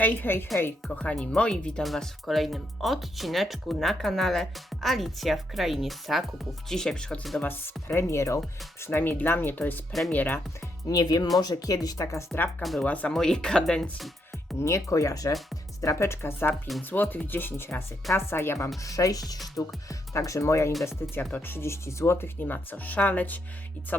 Hej, hej, hej, kochani moi, witam Was w kolejnym odcineczku na kanale Alicja w Krainie Zakupów. Dzisiaj przychodzę do Was z premierą, przynajmniej dla mnie to jest premiera. Nie wiem, może kiedyś taka zdrapka była za mojej kadencji, nie kojarzę. Zdrapeczka za 5 zł, 10 razy kasa, ja mam 6 sztuk, także moja inwestycja to 30 zł, nie ma co szaleć. I co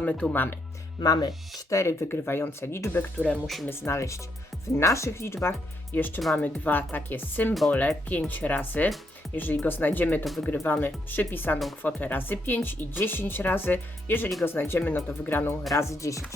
my tu mamy? Mamy cztery wygrywające liczby, które musimy znaleźć w naszych liczbach. Jeszcze mamy dwa takie symbole, 5 razy. Jeżeli go znajdziemy, to wygrywamy przypisaną kwotę razy 5 i 10 razy. Jeżeli go znajdziemy, no to wygraną razy 10.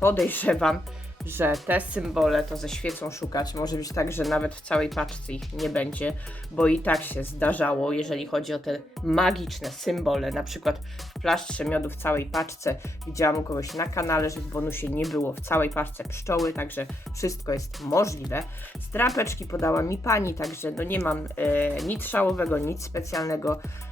Podejrzewam, że te symbole to ze świecą szukać. Może być tak, że nawet w całej paczce ich nie będzie, bo i tak się zdarzało, jeżeli chodzi o te magiczne symbole. Na przykład w plaszcze miodu w całej paczce widziałam u kogoś na kanale, że w bonusie nie było w całej paczce pszczoły, także wszystko jest możliwe. Strapeczki podała mi pani, także no nie mam e, nic szałowego, nic specjalnego.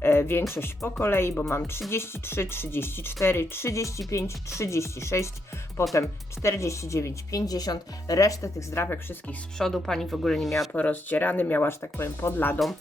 E, większość po kolei, bo mam 33, 34, 35, 36, potem 49, 50. Resztę tych zdrapek wszystkich z przodu pani w ogóle nie miała porozdzierany, miała, że tak powiem, pod ladą,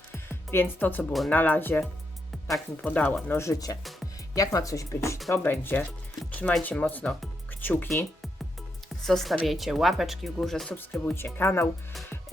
więc to, co było na ladzie, tak mi podała, no życie. Jak ma coś być, to będzie. Trzymajcie mocno kciuki, zostawiajcie łapeczki w górze, subskrybujcie kanał.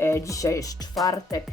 E, dzisiaj jest czwartek,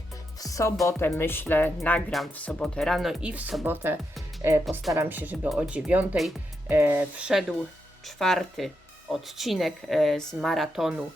w sobotę myślę, nagram w sobotę rano i w sobotę e, postaram się, żeby o dziewiątej e, wszedł czwarty odcinek e, z maratonu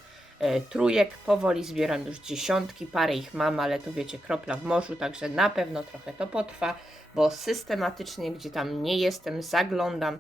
trójek. Powoli zbieram już dziesiątki, parę ich mam, ale to wiecie, kropla w morzu, także na pewno trochę to potrwa, bo systematycznie, gdzie tam nie jestem, zaglądam,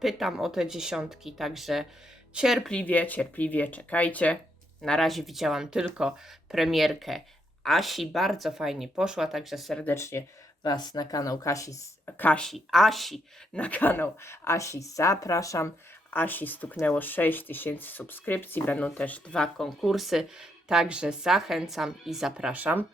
pytam o te dziesiątki, także cierpliwie, cierpliwie czekajcie. Na razie widziałam tylko premierkę Asi, bardzo fajnie poszła, także serdecznie Was na kanał Kasi, Kasi, Asi, na kanał Asi zapraszam. Asi stuknęło 6000 subskrypcji, będą też dwa konkursy, także zachęcam i zapraszam.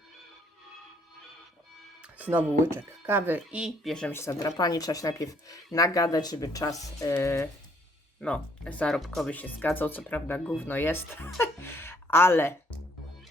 Znowu łyczek kawy i bierzemy się za drapanie. Trzeba się najpierw nagadać, żeby czas yy, no, zarobkowy się zgadzał. Co prawda gówno jest, ale,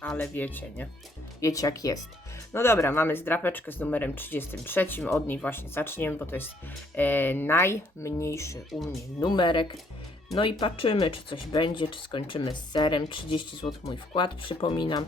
ale wiecie, nie? Wiecie jak jest. No dobra, mamy zdrapeczkę z numerem 33. Od niej właśnie zaczniemy, bo to jest e, najmniejszy u mnie numerek. No i patrzymy, czy coś będzie, czy skończymy z zerem. 30 zł mój wkład, przypominam.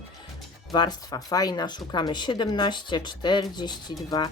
Warstwa fajna. Szukamy 17, 42,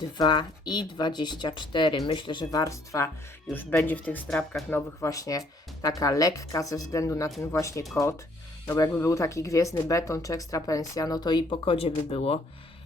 2 i 24. Myślę, że warstwa już będzie w tych zdrapkach nowych właśnie taka lekka ze względu na ten właśnie kod. No bo jakby był taki gwiezdny beton czy ekstra pensja, no to i po kodzie by było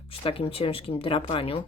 przy takim ciężkim drapaniu.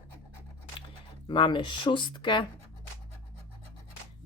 Mamy szóstkę.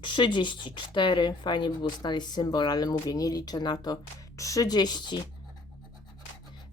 34. Fajnie by było znaleźć symbol, ale mówię, nie liczę na to. 30.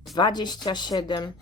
27.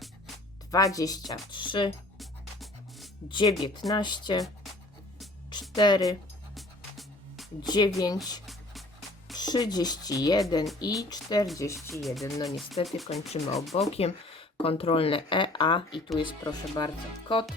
23. 19. 4. 9. 31 i 41. No niestety kończymy obokiem. Kontrolne EA i tu jest proszę bardzo kod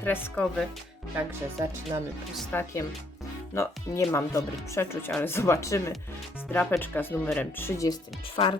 kreskowy. Także zaczynamy pustakiem. No nie mam dobrych przeczuć, ale zobaczymy. Zdrapeczka z numerem 34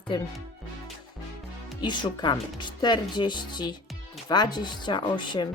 i szukamy 40, 28,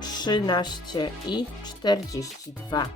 13 i 42.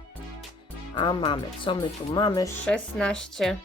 A mamy, co my tu mamy? 16,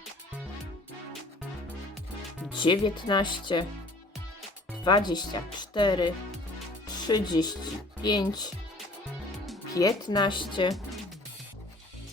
19, 24, 35, 15,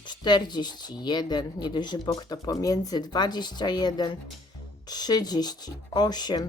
41, nie dość, że bok to pomiędzy. 21, 38,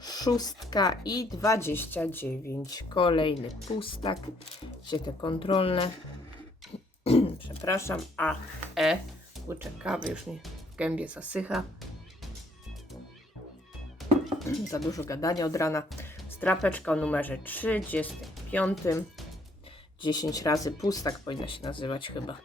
szóstka i 29. Kolejny pustak, gdzie te kontrolne przepraszam, A, E, łyczek kawy już mi w gębie zasycha. Za dużo gadania od rana. Strapeczka o numerze 35. 10 razy pustak powinna się nazywać chyba.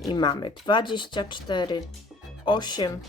I mamy 24, 8,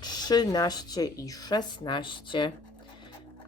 13 i 16.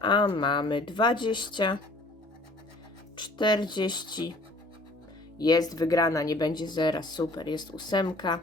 A mamy 20, 40, jest wygrana, nie będzie zera. Super, jest ósemka.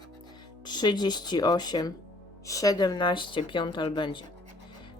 38, 17, piąta ale będzie.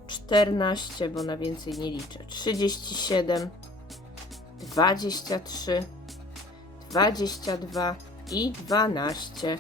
14, bo na więcej nie liczę. 37, 23, 22 i 12.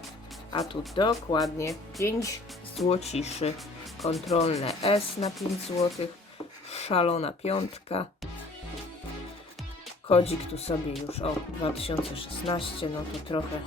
A tu dokładnie 5 złociszy. Kontrolne S na 5 zł. Szalona piątka. Kodzik tu sobie już o 2016, no to trochę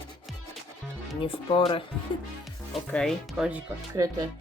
nie w porę. ok, kodzik odkryty.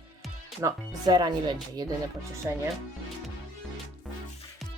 No, zera nie będzie, jedyne pocieszenie.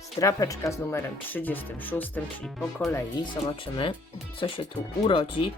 Strapeczka z numerem 36, czyli po kolei. Zobaczymy, co się tu urodzi.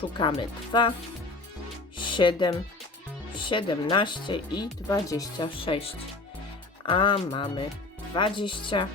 Szukamy 2, 7, 17 i 26. A mamy 20,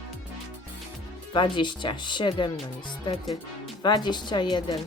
27, no niestety, 21,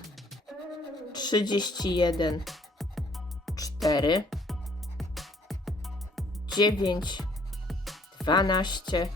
31, 4, 9, 12,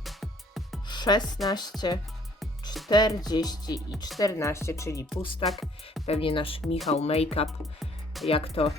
16, 40 i 14, czyli pustak. Pewnie nasz Michał Makeup, jak to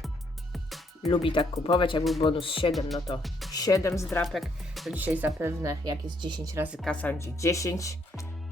lubi tak kupować. Jak był bonus 7, no to 7 zdrapek. To dzisiaj zapewne, jak jest 10 razy kasa, będzie 10.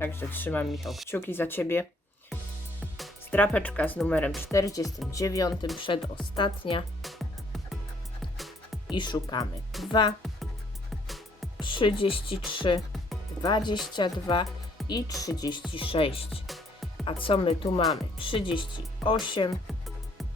Także trzymam Michał kciuki za Ciebie. Zdrapeczka z numerem 49, przedostatnia. I szukamy 2, 33, 22 i 36. A co my tu mamy? 38,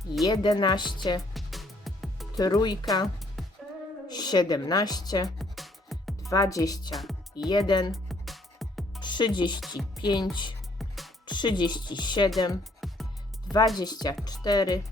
11, trójka, 17, 21, 35, 37, 24,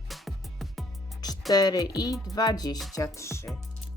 4 i 23.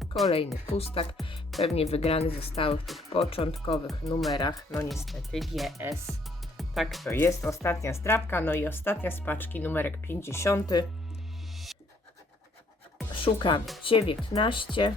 Kolejny pustak, pewnie wygrany zostały w tych początkowych numerach, no niestety GS. Tak to jest, ostatnia strapka, no i ostatnia z paczki, numerek 50. Szukamy 19,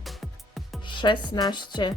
16,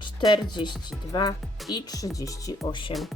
42 i 38.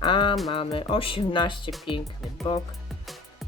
A mamy 18, piękny bok,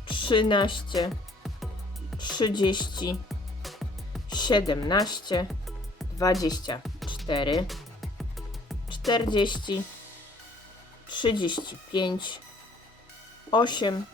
13, 30, 17, 24, 40, 35, 8,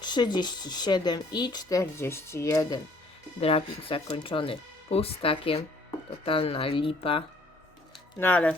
37 i 41. Drapik zakończony pustakiem. Totalna lipa. No ale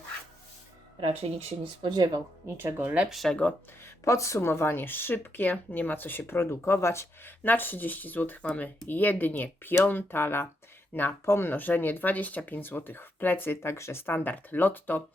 raczej nikt się nie spodziewał niczego lepszego. Podsumowanie szybkie, nie ma co się produkować. Na 30 zł mamy jedynie piątala na pomnożenie 25 zł w plecy, także standard lotto.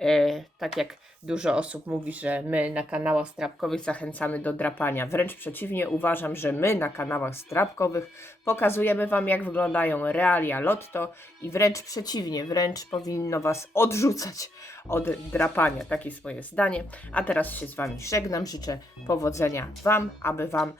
E, tak jak dużo osób mówi, że my na kanałach strapkowych zachęcamy do drapania. Wręcz przeciwnie, uważam, że my na kanałach strapkowych pokazujemy Wam, jak wyglądają realia lotto i wręcz przeciwnie, wręcz powinno Was odrzucać od drapania. Takie jest moje zdanie. A teraz się z Wami żegnam. Życzę powodzenia Wam, aby Wam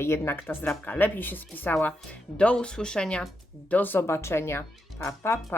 jednak ta zdrapka lepiej się spisała. Do usłyszenia, do zobaczenia. Pa, pa, pa.